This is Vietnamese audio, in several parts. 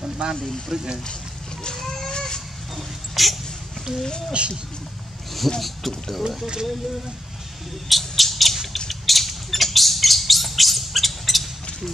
con ban thì prức rồi tụ tờ Vậy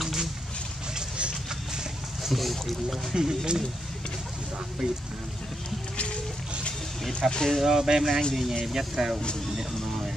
thập thư bên anh thì nhà dắt rào điện rồi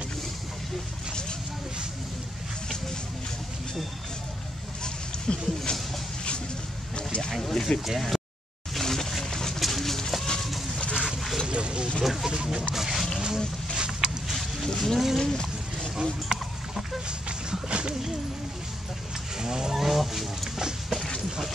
Dạ anh cũng được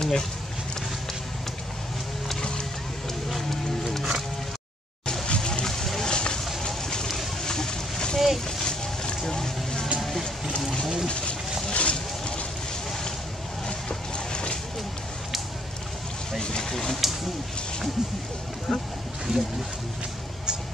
không nhỉ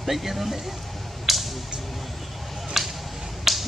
Đấy chứ nó đấy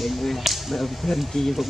Đến người Đợi thân kỳ cũng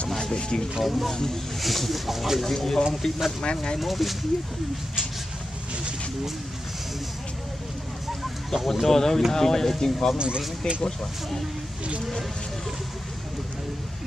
có đến mà không được mà bật man ngày mốt đọc cho trò thôi thôi để truyền thống này cái cái cốt xoắn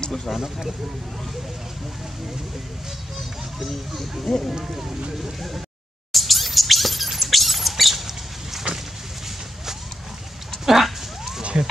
cốt xoắn nó khác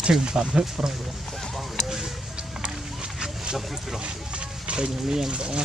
chừng phẩm thức rồi Tình liên cũng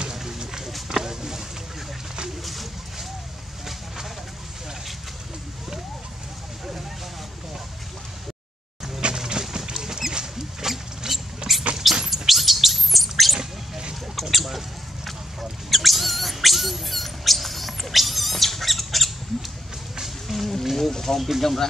không pin trong ra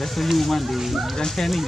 Rất có du man thì đang khen này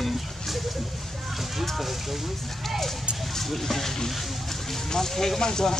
mang thế có mang cho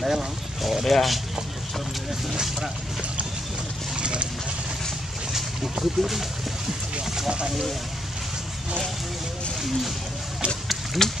đấy lắm Ở đây à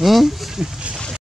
ừ. để đi luôn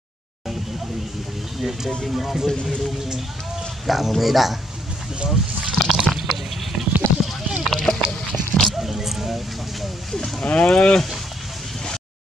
đạn một mấy đã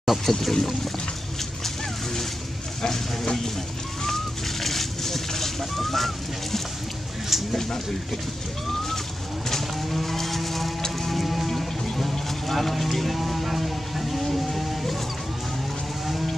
đọc chân tự động.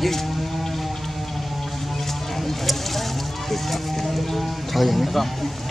Thôi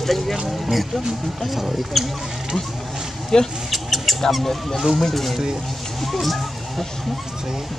vậy nhé nè thôi cầm để để lưu minh thì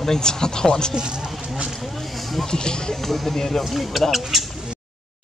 đây sao thọn với cái này rồi cái đó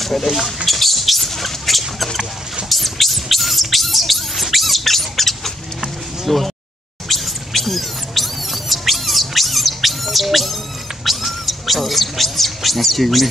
cái đây nó chín đi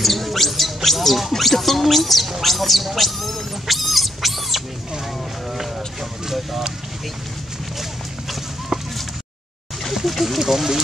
con đi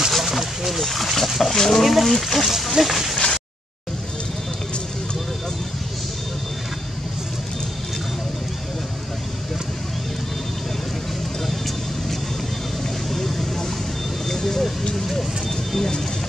Yeah.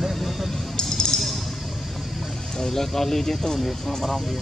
jepit. Rồi là có lưu chế tồn việc mà bảo việc.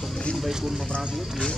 Không bay cuốn mà bảo việc gì.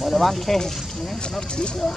Mọi là bán khe. Nó biết đó.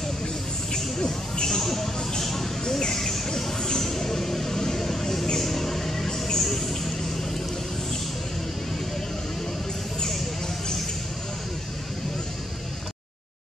Thank you.